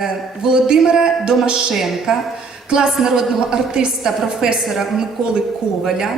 Е, Володимира Домашенка, клас народного артиста професора Миколи Коваля,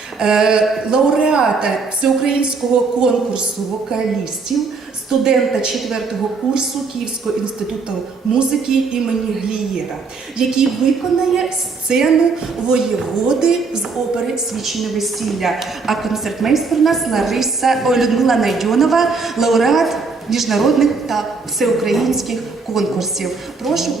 е, лауреата всеукраїнського конкурсу вокалістів, студента 4 курсу Київського інституту музики імені Глієра, який виконає сцену воєводи з опери Свічіне весілля. А концертмейстер у нас Лариса Людмила Найдьонова, лауреат міжнародних та всеукраїнських конкурсів. Прошу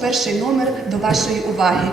перший номер до вашої уваги.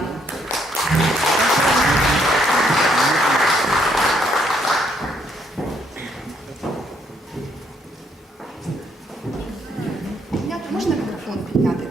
Можна мікрофон підняти?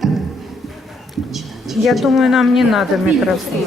Я думаю, нам не треба мікрофон.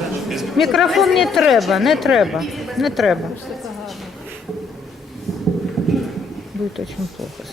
Мікрофон не треба, не треба, не треба. Будет очень плохо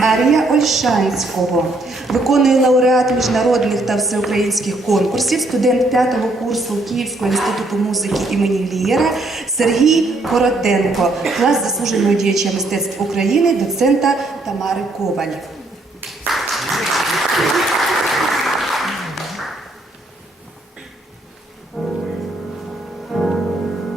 Арія Ольшанського. Виконує лауреат міжнародних та всеукраїнських конкурсів, студент 5 курсу Київського інституту музики імені Лієра Сергій Коротенко, клас заслуженого діяча мистецтв України, доцента Тамари Коваль.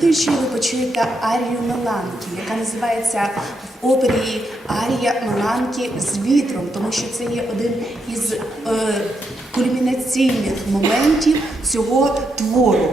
Слідуючою ви почуєте арію Меланки, яка називається в опері Арія Меланки з вітром, тому що це є один із е, кульмінаційних моментів цього твору.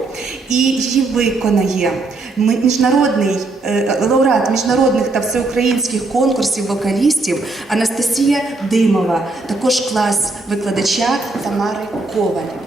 І її виконає міжнародний е, лауреат міжнародних та всеукраїнських конкурсів вокалістів Анастасія Димова, також клас викладача Тамари Коваль.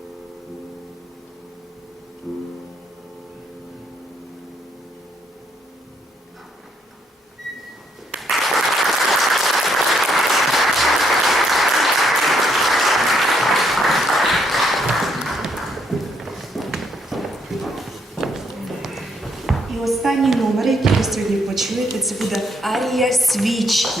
Останній номер, який ви сьогодні почуєте, це буде арія свічки.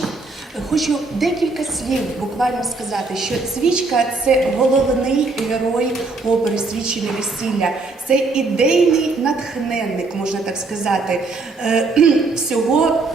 Хочу декілька слів буквально сказати, що свічка це головний герой опери «Свічі на весілля. Це ідейний натхненник, можна так сказати, е, всього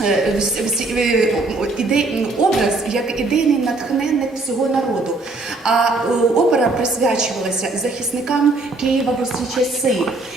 е, е, образ як ідейний натхненник всього народу. А опера присвячувалася захисникам Києва в усі часи.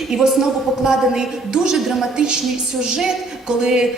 І в основу покладений дуже драматичний сюжет, коли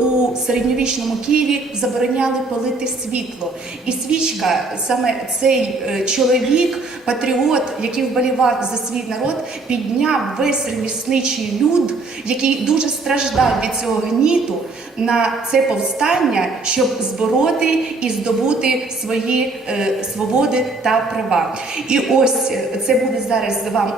у середньовічному Києві забороняли палити світло. І свічка, саме цей е, чоловік, патріот, який вболівав за свій народ, підняв весь ремісничий люд, який дуже страждав від цього гніту на це повстання, щоб збороти і здобути свої е, свободи та права. І ось е, це буде зараз вам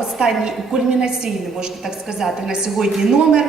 останній кульмінаційний, можна так сказати, на сьогодні номер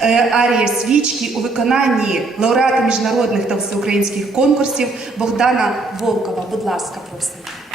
е, арія свічки у виконанні лауреата міжнародних та всеукраїнських конкурсів Богдана Волкова. Будь ласка, просимо.